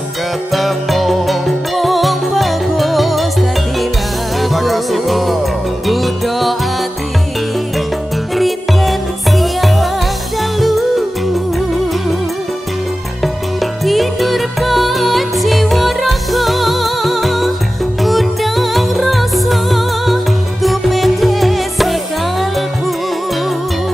ketemu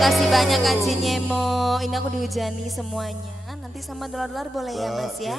kasih banyak Anji Nyemo. Ini aku dihujani semuanya. Nanti sama dolar-dolar boleh ya Mas ya?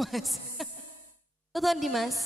Mas. Tuh Dimas.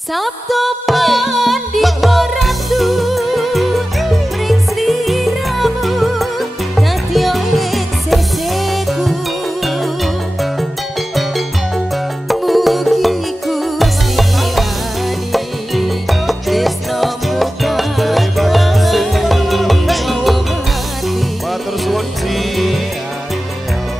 Sabtu pagi.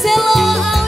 Selou ao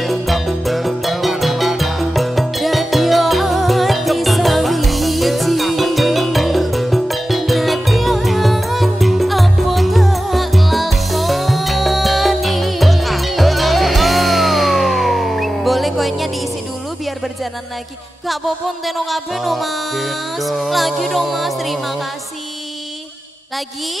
jajanan lagi. Gak popon teno kabeh no mas. Lagi dong mas, terima kasih. Lagi,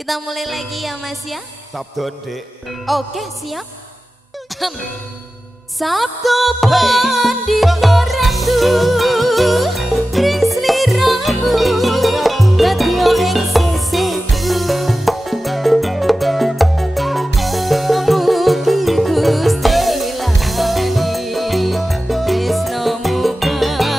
kita mulai lagi ya mas ya. Sabtu dek. Oke siap. Sabtu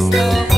It's